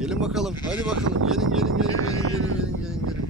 Gelin bakalım. Hadi bakalım. Gelin gelin gelin gelin gelin gelin gelin gelin.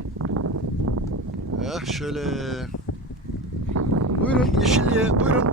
Eh şöyle. Buyurun yeşilliğe buyurun.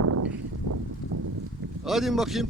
Hadi bakayım.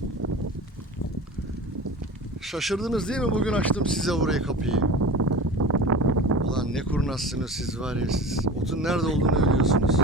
Şaşırdınız değil mi bugün açtım size buraya kapıyı? Ulan ne kurnazsınız siz var ya siz. Otun nerede olduğunu biliyorsunuz.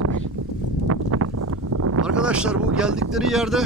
Arkadaşlar bu geldikleri yerde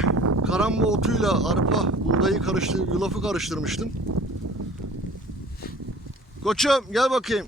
karamba otuyla arpa, buğdayı karıştır, yulafı karıştırmıştım. Koçum gel bakayım.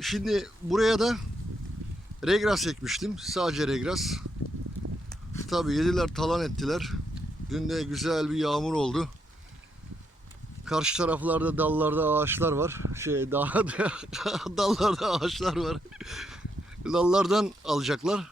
Şimdi buraya da regras ekmiştim. Sadece regras. Tabii yediler talan ettiler. Dün de güzel bir yağmur oldu. Karşı taraflarda dallarda ağaçlar var. Şey daha dallarda ağaçlar var. Dallardan alacaklar.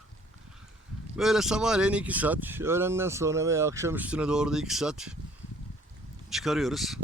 Böyle sabahleyin 2 saat, öğlenden sonra veya akşam üstüne doğru da 2 saat çıkarıyoruz.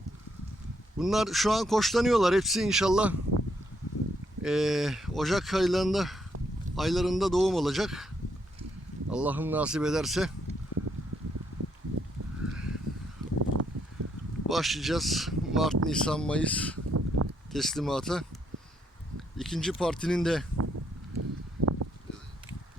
Bunlar şu an koşlanıyorlar. Hepsi inşallah eee, Ocak aylarında aylarında doğum olacak. Allah'ım nasip ederse başlayacağız. Mart, Nisan, Mayıs teslimata. İkinci partinin de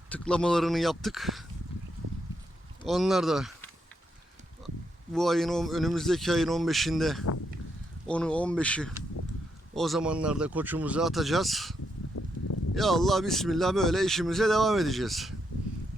tıklamalarını yaptık. Onlar da bu ayın önümüzdeki ayın 15'inde onu 15'i o zamanlarda koçumuzu atacağız. Ya Allah bismillah böyle işimize devam edeceğiz.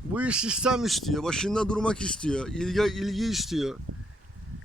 Bu iş sistem istiyor. Başında durmak istiyor. ilgi ilgi istiyor.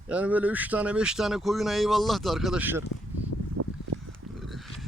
Yani böyle 3 tane 5 tane koyuna eyvallah da arkadaşlar.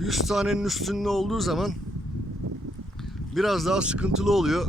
100 tanenin üstünde olduğu zaman biraz daha sıkıntılı oluyor.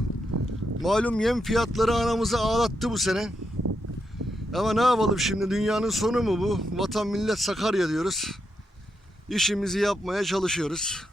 Malum yem fiyatları anamızı ağlattı bu sene. Ama ne yapalım şimdi dünyanın sonu mu bu? Vatan millet Sakarya diyoruz. İşimizi yapmaya çalışıyoruz.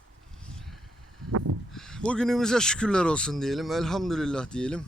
Bugünümüze şükürler olsun diyelim. Elhamdülillah diyelim.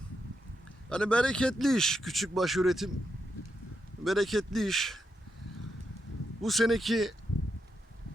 Hani bereketli iş. Küçük baş üretim. Bereketli iş. Bu seneki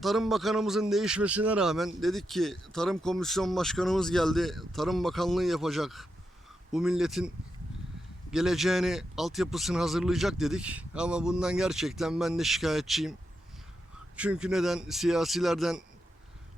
Tarım Bakanımızın değişmesine rağmen dedik ki Tarım Komisyon Başkanımız geldi. Tarım Bakanlığı yapacak. Bu milletin geleceğini, altyapısını hazırlayacak dedik. Ama bundan gerçekten ben de şikayetçiyim. Çünkü neden? Siyasilerden,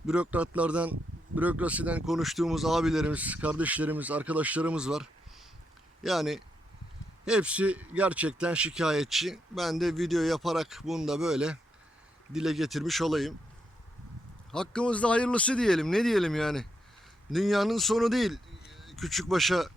bürokratlardan, bürokrasiden konuştuğumuz abilerimiz, kardeşlerimiz, arkadaşlarımız var. Yani hepsi gerçekten şikayetçi. Ben de video yaparak bunu da böyle dile getirmiş olayım. Hakkımızda hayırlısı diyelim. Ne diyelim yani? Dünyanın sonu değil. Küçük başa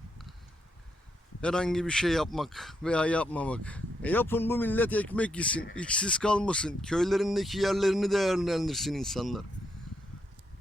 herhangi bir şey yapmak veya yapmamak. E yapın bu millet ekmek yesin, içsiz kalmasın. Köylerindeki yerlerini değerlendirsin insanlar.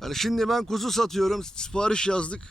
Yani şimdi ben kuzu satıyorum, sipariş yazdık.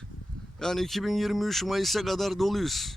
Yani 2023 Mayıs'a kadar doluyuz.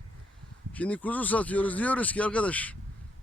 Şimdi kuzu satıyoruz. Diyoruz ki arkadaş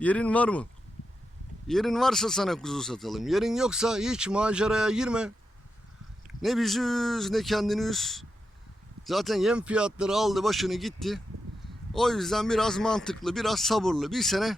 yerin var mı? Yerin varsa sana kuzu satalım. Yerin yoksa hiç maceraya girme. Ne bizi üz ne kendini üz. Zaten yem fiyatları aldı başını gitti. O yüzden biraz mantıklı, biraz sabırlı. Bir sene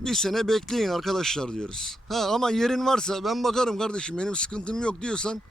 bir sene bekleyin arkadaşlar diyoruz. Ha ama yerin varsa ben bakarım kardeşim benim sıkıntım yok diyorsan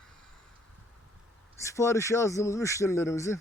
sipariş yazdığımız müşterilerimizi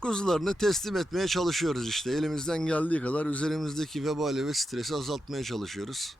kuzularını teslim etmeye çalışıyoruz işte. Elimizden geldiği kadar üzerimizdeki vebali ve stresi azaltmaya çalışıyoruz.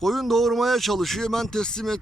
Koyun doğurmaya çalışıyor. Ben teslim et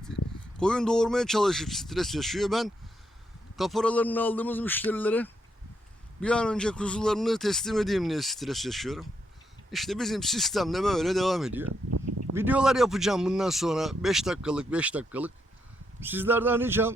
koyun doğurmaya çalışıp stres yaşıyor. Ben kaparalarını aldığımız müşterilere bir an önce kuzularını teslim edeyim diye stres yaşıyorum. İşte bizim sistemde böyle devam ediyor. Videolar yapacağım bundan sonra 5 dakikalık 5 dakikalık. Sizlerden ricam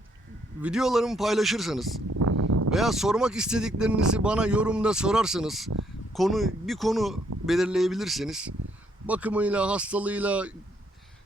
videolarımı paylaşırsanız veya sormak istediklerinizi bana yorumda sorarsanız konu bir konu belirleyebilirseniz bakımıyla, hastalığıyla,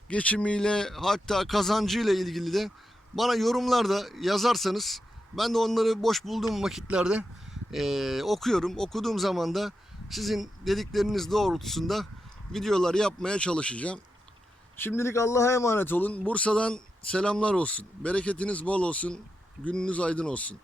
geçimiyle hatta kazancıyla ilgili de bana yorumlarda yazarsanız ben de onları boş bulduğum vakitlerde eee, okuyorum. Okuduğum zaman da sizin dedikleriniz doğrultusunda videolar yapmaya çalışacağım. Şimdilik Allah'a emanet olun. Bursa'dan selamlar olsun. Bereketiniz bol olsun. Gününüz aydın olsun.